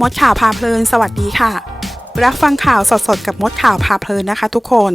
มดข่าวพาเพลิน สวัสดีค่ะ รับฟังข่าวสดๆ กับมดข่าวพาเพลินนะคะ ทุกคน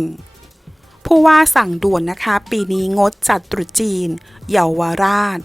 ผู้ว่าสั่งด่วนนะคะ ปีนี้งดจัดตรุษจีน เยาวราช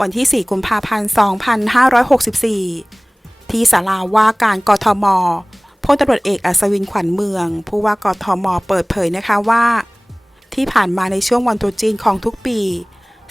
วันที่ 4 กุมภาพันธ์ 2564 ที่ศาลาว่าการกทมพลตำรวจเอกอัศวินขวัญเมือง ผู้ว่ากทมเปิดเผยนะคะว่า ที่ผ่านมาในช่วงวันตรุษจีนของทุกปี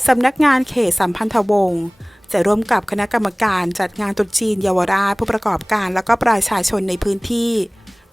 สำนักงานเขตสัมพันธวงศ์จะร่วมกับคณะกรรมการจัดงานตรุษจีนเยาวราชผู้ประกอบการและก็ประชาชนในพื้นที่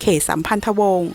เขตสัมพันธวงศ์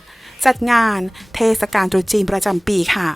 จัดงานเทศกาลตรุษจีนประจำปีค่ะ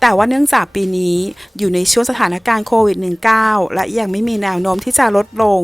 แต่ว่าเนื่องจากปีนี้อยู่ในช่วงสถานการณ์โควิด -19 และยังไม่มีแนวโน้มที่จะลดลง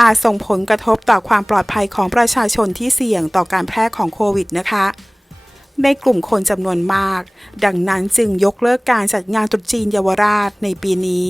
อาจส่งผลกระทบต่อความปลอดภัยของประชาชนที่เสี่ยงต่อการแพร่ของโควิดนะคะ ในกลุ่มคนจำนวนมาก ดังนั้นจึงยกเลิกการจัดงานตรุษจีนเยาวราชในปีนี้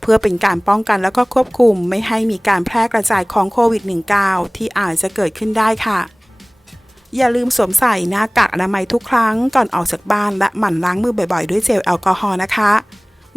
เพื่อเป็นการป้องกันและก็ควบคุมไม่ให้มีการแพร่กระจายของโควิด -19 ที่อาจจะเกิดขึ้นได้ค่ะ อย่าลืมสวมใส่หน้ากากอนามัยทุกครั้งก่อนออกจากบ้านและหมั่นล้างมือบ่อยๆ ด้วยเจลแอลกอฮอล์นะคะ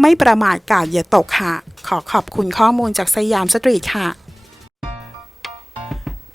ไม่ประมาทกาดอย่าตกค่ะ ขอขอบคุณข้อมูลจากสยามสตรีทค่ะ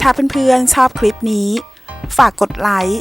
ถ้าเพื่อนๆชอบคลิปนี้ ฝากกดไลค์